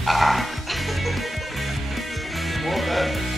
Morgen. Goedemorgen.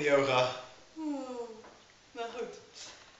De yoga? Oeh. Nou goed.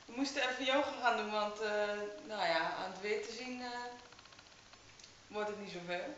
We moesten even yoga gaan doen, want eh, nou ja, aan het weer te zien eh, wordt het niet zoveel.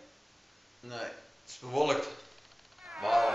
Nee, het is bewolkt. Wauw.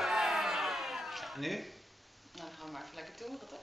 En nu? Nou, dan gaan we maar even lekker toeren, toch?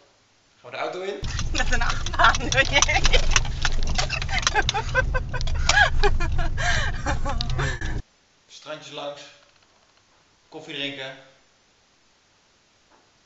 Gaan we de auto in? Met een achtbaan doe je. Strandjes langs. Koffie drinken.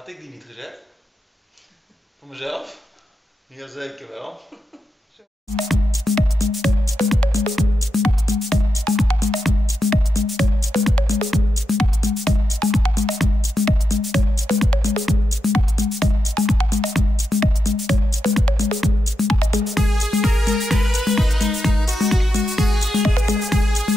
Had ik die niet gezet? Voor mezelf? Jazeker wel.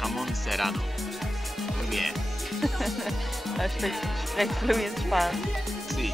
jamón serrano. Muy bien. Sí.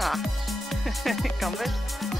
Ah. Come with.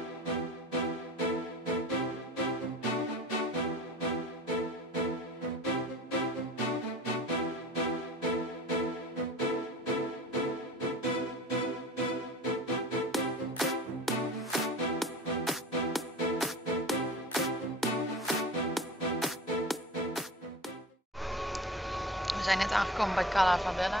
We zijn net aangekomen bij Cala Fabella.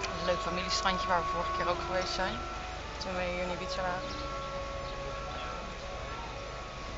Dat is een leuk familiestrandje waar we vorige keer ook geweest zijn. Toen we hier in Ibiza waren.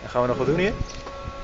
En gaan we nog wat doen hier?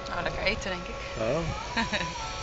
Nou, lekker eten denk ik. Oh.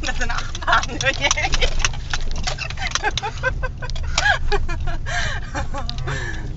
Met een achtbaan doe je.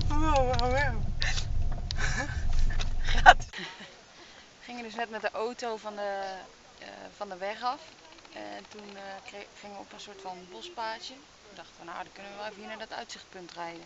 Wow, wow, wow. Gaat. We gingen dus net met de auto van de, eh, van de weg af. En toen eh, gingen we op een soort van bospaadje. Toen dachten we, nou dan kunnen we wel even hier naar dat uitzichtpunt rijden.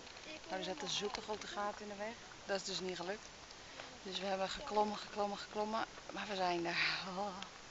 Nou, er zaten zulke grote gaten in de weg. Dat is dus niet gelukt. Dus we hebben geklommen, geklommen, geklommen. Maar we zijn er. Oh.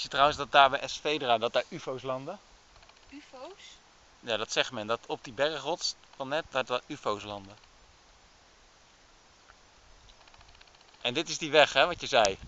Wist je trouwens dat daar bij Esvedra, dat daar ufo's landen? UFO's? Ja, dat zegt men. Dat op die bergrots van net, dat daar ufo's landen. En dit is die weg, hè, wat je zei.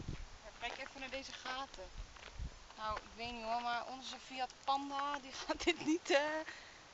Ja, kijk even naar deze gaten. Nou, ik weet niet hoor, maar onze Fiat Panda die gaat dit niet eh,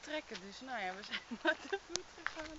trekken. Dus nou ja, we zijn maar te voet gegaan.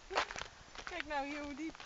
Kijk nou hier hoe diep.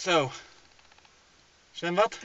Zo. Zwembad?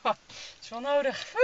is wel nodig.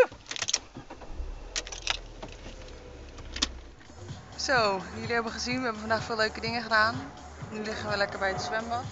Zo, jullie hebben gezien, we hebben vandaag veel leuke dingen gedaan. Nu liggen we lekker bij het zwembad.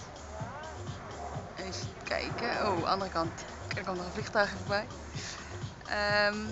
Even kijken. Oh, andere kant. Er komt nog een vliegtuigje voorbij. Ehm,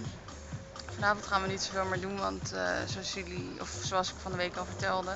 vanavond gaan we niet zoveel meer doen, want eh, zoals jullie, of zoals ik van de week al vertelde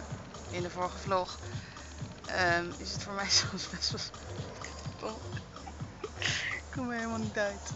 in de vorige vlog, ehm, is het voor mij soms best wel. Ik kom er helemaal niet uit.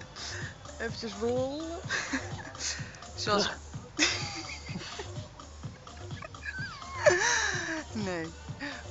Eventjes rollen. Zoals. Nee,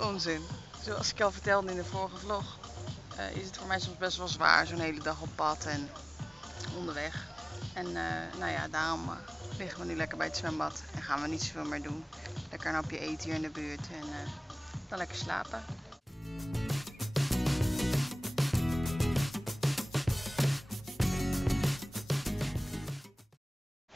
onzin. Zoals ik al vertelde in de vorige vlog, eh, is het voor mij soms best wel zwaar, zo'n hele dag op pad en onderweg. En eh, nou ja, daarom eh, liggen we nu lekker bij het zwembad en gaan we niet zoveel meer doen. Lekker een hapje eten hier in de buurt en dan lekker slapen.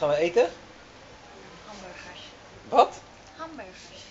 Gaan we eten? Hamburgers. Wat? Hamburgers.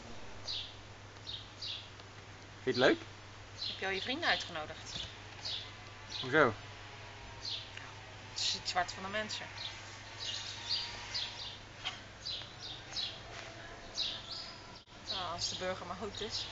Vind je het leuk? Heb je al je vrienden uitgenodigd? Hoezo? Het is het zwart van de mensen. Nou, als de burger maar goed is,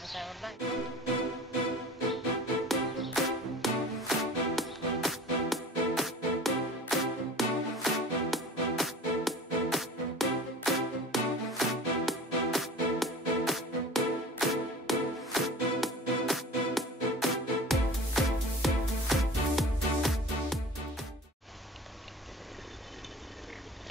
dan zijn we blij.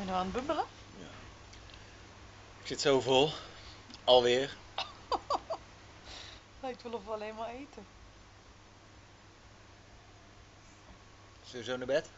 Ben je nou aan het bubbelen? Ik zit zo vol. Alweer. Lijkt wel of we alleen maar eten. Zullen we zo naar bed?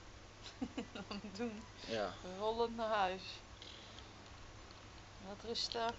doen. Ja. Rollend naar huis. Wat rusten.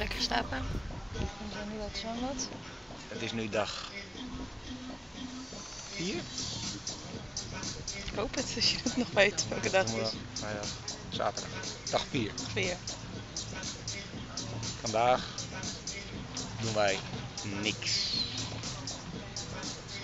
Lekker slapen. We zijn nu uit het zwembad. Het is nu dag 4? Ik hoop het, als je het nog weet welke dag het is. Vrijdag, zaterdag. Dag 4. Weer. Vandaag doen wij niks.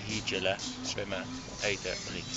Hier chillen, zwemmen, eten, drinken.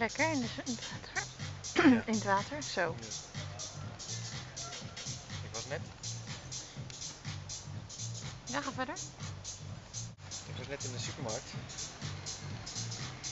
Lekker in, de, in het water? in het water? Zo. Ik was net, Ja, ga verder. ik was net in de supermarkt.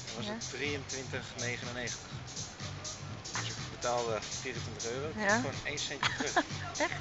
Dan was Ja. het 23,99. Dus ik betaalde 24 euro. Ja. gewoon 1 centje terug. Echt?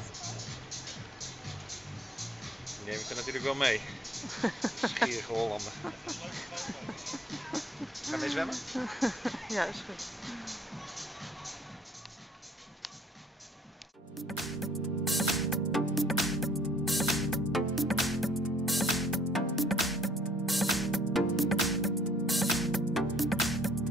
Die neem ik er natuurlijk wel mee. Schierige Hollander. Gaan we zwemmen? Ja, is goed.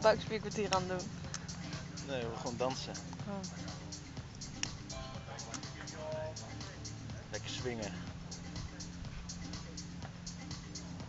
Buikspierkwartier aan het doen? Nee, we gaan gewoon dansen. Oh. Lekker swingen.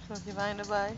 Slokje wijn erbij.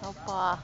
Hoppa.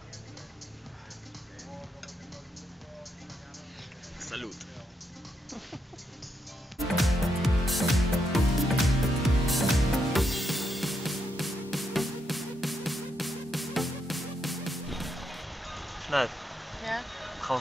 Salut.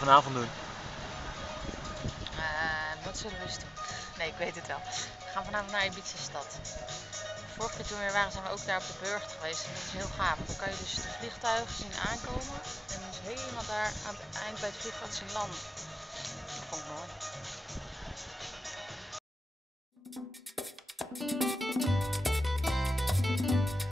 vanavond doen? Eh, wat zullen we eens doen? Nee, ik weet het wel. We gaan vanavond naar Ibiza stad. Vorige keer toen we er waren zijn we ook daar op de burcht geweest. En dat is heel gaaf. Dan kan je dus de vliegtuigen zien aankomen. En dus helemaal daar aan het eind bij het vliegveld zien landen. Dat vond ik mooi.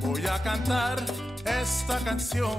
Voy a cantar esta canción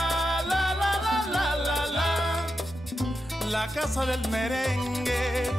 La, casa del merengue.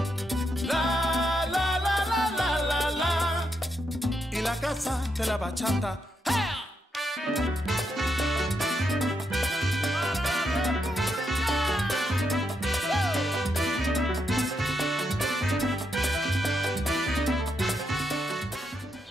La, la, la, la, la, la, la, y la casa de la bachata.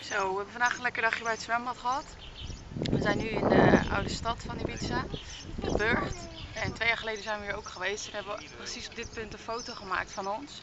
Zo, we hebben vandaag een lekker dagje bij het zwembad gehad. We zijn nu in de oude stad van Ibiza, de Burgt. En twee jaar geleden zijn we hier ook geweest en hebben we precies op dit punt een foto gemaakt van ons.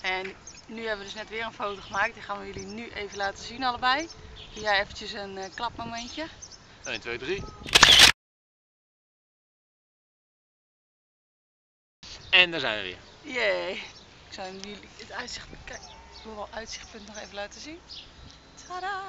En nu hebben we dus net weer een foto gemaakt, die gaan we jullie nu even laten zien allebei. Doe jij eventjes een eh, klapmomentje. 1, 2, 3. En daar zijn we weer. Yay! Ik zal jullie het uitzicht, kijk, wel uitzichtpunt nog even laten zien. Tada!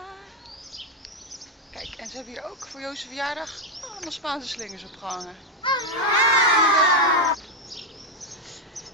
Kijk, en ze hebben hier ook voor Jozef verjaardag allemaal Spaanse slingers opgehangen.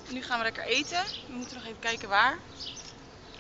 Nu gaan we lekker eten. We moeten nog even kijken waar.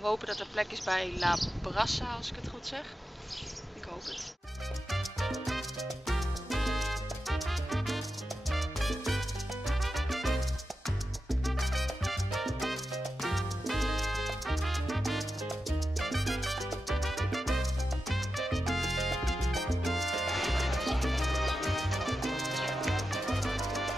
We hopen dat er plek is bij La Brassa, als ik het goed zeg. Ik hoop het.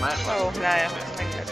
Mijn glas. Oh, nou ja, lekker.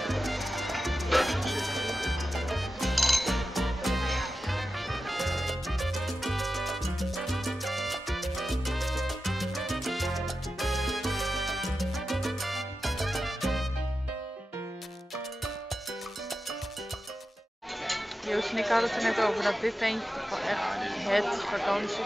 Joost en ik hadden het er net over dat dit denk ik echt het vakantie.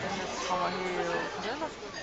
En het is gewoon heel gezellig.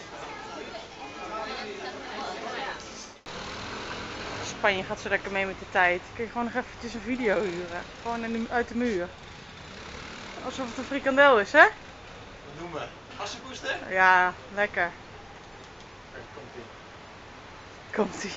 Spanje gaat zo lekker mee met de tijd. Kun je gewoon nog eventjes een video huren. Gewoon in de- uit de muur. Alsof het een frikandel is, hè? Noemen. Assenpoester? Ja, lekker. Kijk, komt ie. Komt ie.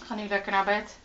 We gaan nu lekker naar bed.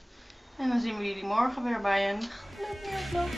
En dan zien we jullie morgen weer bij een gloednieuwe vlog.